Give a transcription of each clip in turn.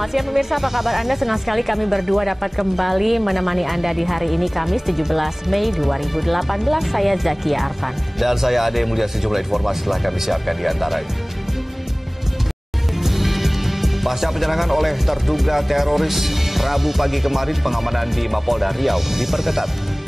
Selamat siang pemirsa, apa kabar Anda? Senang sekali kami berdua dapat kembali menemani Anda di hari ini Kamis 17 Mei 2018. Saya Zakia Arfan. Dan saya Ade Mulia sejumlah informasi telah kami siapkan di antaranya. Pasca penyerangan oleh terduga teroris Rabu pagi kemarin pengamanan di Mapolda Riau diperketat.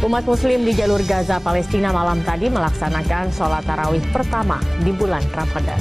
Umat Muslim di jalur Gaza, Palestina malam tadi melaksanakan sholat tarawih pertama di bulan Ramadan.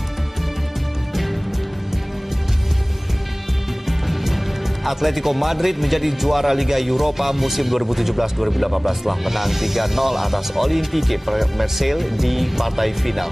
Atletico Madrid menjadi juara Liga Eropa musim 2017-2018 setelah menang 3-0 atas Olympique Marseille di partai final.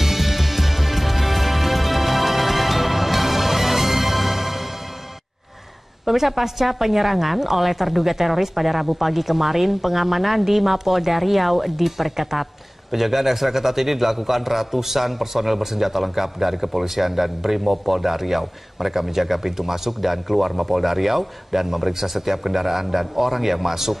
Pemirsa pasca penyerangan oleh terduga teroris pada Rabu pagi kemarin, pengamanan di Mapolda Riau diperketat. Penjagaan ekstra ketat ini dilakukan ratusan personel bersenjata lengkap dari kepolisian dan Brimob Polda Riau. Mereka menjaga pintu masuk dan keluar Mapolda Riau dan memeriksa setiap kendaraan dan orang yang masuk.